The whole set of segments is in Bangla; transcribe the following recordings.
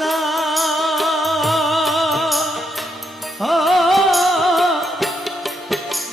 না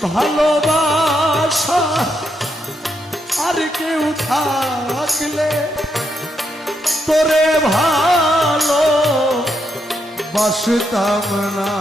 ভালোবাসা আর তোরে ভালো বাসতাম না।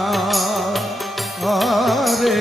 আরে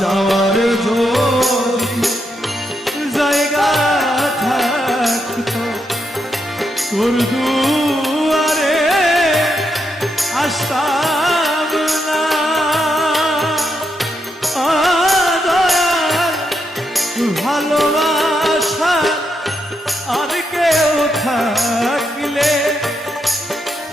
যাওয়ার যদি তোর দুয়ারে আসতাম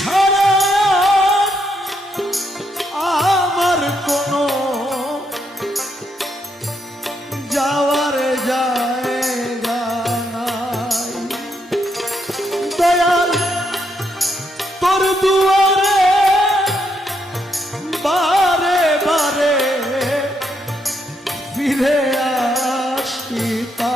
ছাড়া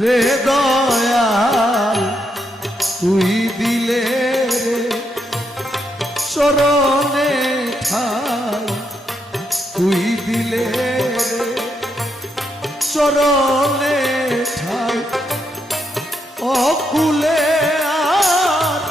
রে দয়াল, তুই দিলে রে, চরণে ঠাই তুই দিলে রে, চরণে অকুলে আর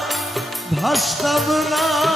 ভাসতাম না।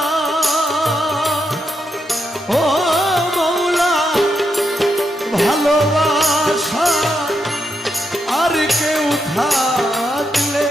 থাকলে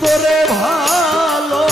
তোরে ভালো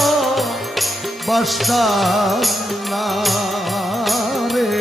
বাসতাম না রে।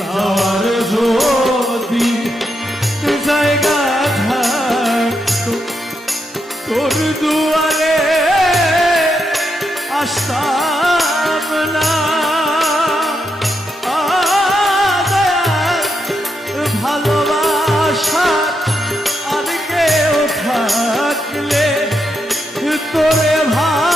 যাওয়ার যদি জায়গা থাকতো তোর দুয়ারে আসতাম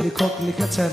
লেখক লিখেছেন,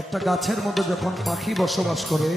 একটা গাছের মধ্যে যখন পাখি বসবাস করে,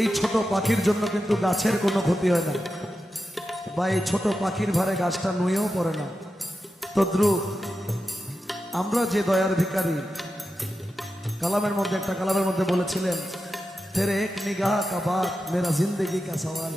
এই ছোট পাখির জন্য কিন্তু গাছের কোনো ক্ষতি হয় না। বা এই ছোট পাখির ভারে গাছটা নুয়েও পড়ে না। তদ্রুপ আমরা যে দয়ার ভিকারি কালামের মধ্যে, একটা কালামের মধ্যে বলেছিলেন, তেরে এক নিগাহ কা বাত মেরা জিন্দগি কা সওয়াল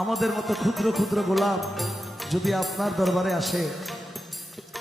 আমাদের মতো ক্ষুদ্র ক্ষুদ্র গোলাপ যদি আপনার দরবারে আসে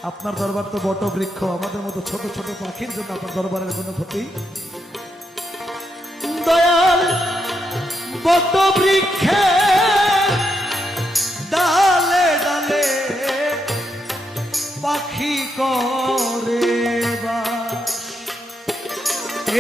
আপনার দরবার তো বট বৃক্ষ, আমাদের মতো ছোট ছোট পাখির জন্য আপনার দরবারের কোনো ক্ষতি? দয়াল বট বৃক্ষে ডালে ডালে পাখি করে বা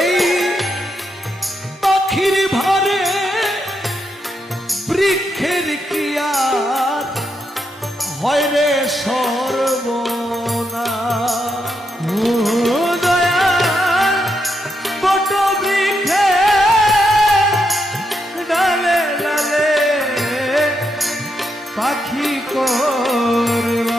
এই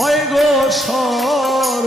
হয় গো সর্বনাশ।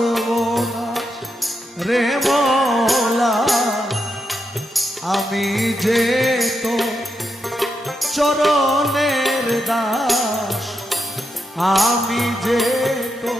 রে মলা, আমি যে তো চরণের দাস, আমি যে তো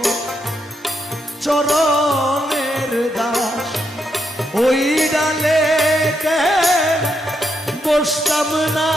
চরণের দাস। ওই ডালে বসতাম না?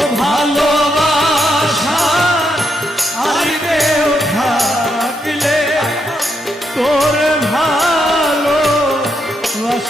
ও ভালোবাসা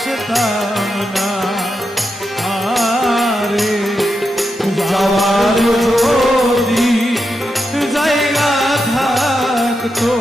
বাসতাম না আরে, যাওয়ার যদি জায়গা থাকতো,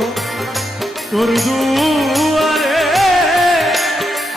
তোর দুয়ারে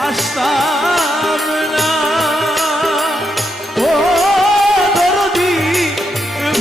আসতাম না। ও দরদি,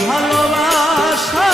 ভালোবাসা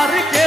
আর কেউ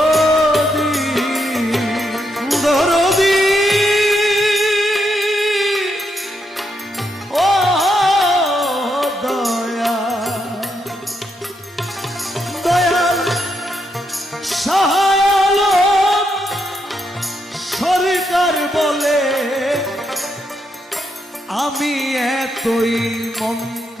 আমি এতই মন্দ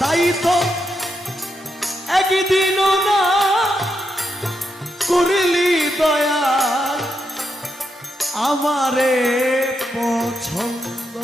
তাই তো একদিন না করলি দয়া আমারে পছন্দ।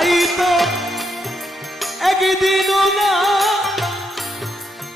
তাই তো একদিনও না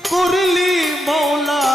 করলি মৌলা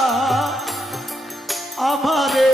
আমারে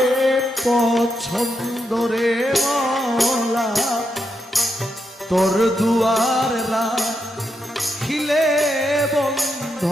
পছন্দ রে মৌলা। তোর দুয়ার খিলে বন্ধ।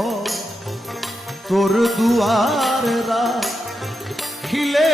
তোর দুয়ার খিলে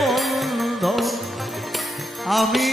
বন্ধ। আমি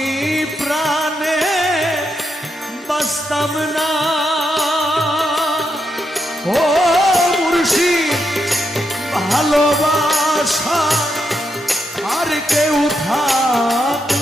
প্রাণে বাস্তব না। ও মুর্শি ভালোবাসা আর কেউ থাকলে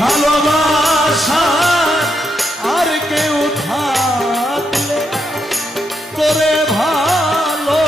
ভালোবাসা আর কেউ থাকলে তোরে ভালো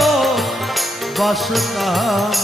বাসতাম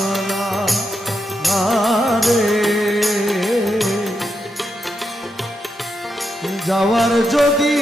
না রে। যাওয়ার যদি